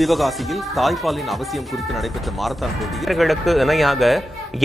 சிவகாசியில் தாய்ப்பாலின் அவசியம் குறித்து நடைபெற்ற மாரத்தான் போட்டியில் வீரர்களுக்கு இணையாக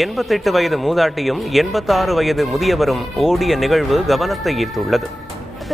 எண்பத்தெட்டு வயது மூதாட்டியும் எண்பத்தாறு வயது முதியவரும் ஓடிய நிகழ்வு கவனத்தை ஈர்த்துள்ளது.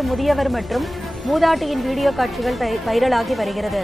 முதியவர் மற்றும் மூதாட்டியின் வீடியோ காட்சிகள் வைரலாகி வருகிறது.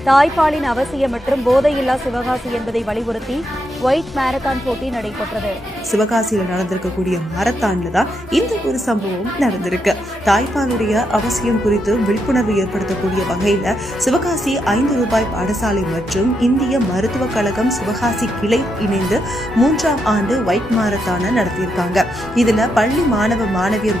தாய்ப்பாலின் அவசியம் மற்றும் போதையில்லா சிவகாசி என்பதை வலியுறுத்தி ஒயிட் மாரத்தான் போட்டி நடைபெற்றது. சிவகாசியில் நடந்திருக்கக்கூடிய மாரத்தான்ல தான் இந்த ஒரு சம்பவம் நடந்திருக்கு. தாய்ப்பாலுடைய அவசியம் குறித்து விழிப்புணர்வு ஏற்படுத்தக்கூடிய வகையில சிவகாசி ஐந்து ரூபாய் பாடசாலை மற்றும் இந்திய மருத்துவக் கழகம் சிவகாசி கிளை இணைந்து மூன்றாம் ஆண்டு ஒயிட் மாரத்தான நடத்தியிருக்காங்க. இதுல பள்ளி மாணவ மாணவியர்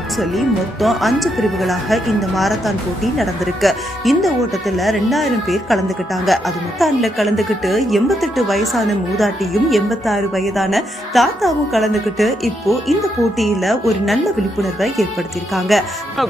உட்சொல்லி மொத்தம் அஞ்சு பிரிவுகளாக இந்த மாரத்தான் போட்டி நடந்திருக்கு. இந்த ஓட்டத்துல ரெண்டாயிரம் பேர் கலந்து கலந்துக்கிட்டாங்க. அது மொத்தான்ல கலந்துக்கிட்டு எண்பத்தெட்டு வயசான மூதாட்டியும் எண்பத்தாறு வயதான தாத்தாவும் கலந்துக்கிட்டு இப்போ இந்த போட்டியில ஒரு நல்ல விழிப்புணர்வை ஏற்படுத்தியிருக்காங்க.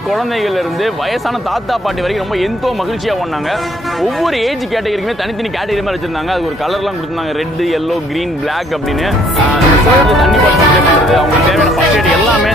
குழந்தைகள் இருந்து வயசான தாத்தா பாட்டி வரைக்கும் ரொம்ப எந்தோ மகிழ்ச்சியா பண்ணாங்க ஒவ்வொரு ஏஜ் கேட்டகரிக்குமே தனித்தனி கேட்டகரி மாதிரி வச்சிருந்தாங்க. அது ஒரு கலர்லாம் கொடுத்துருந்தாங்க. ரெட் எல்லோ கிரீன் பிளாக் அப்படின்னு. தண்ணி பண்றது அவங்களுக்கு தேவையான ஃபர்ஸ்ட் எய்ட் எல்லாமே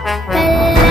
Bye.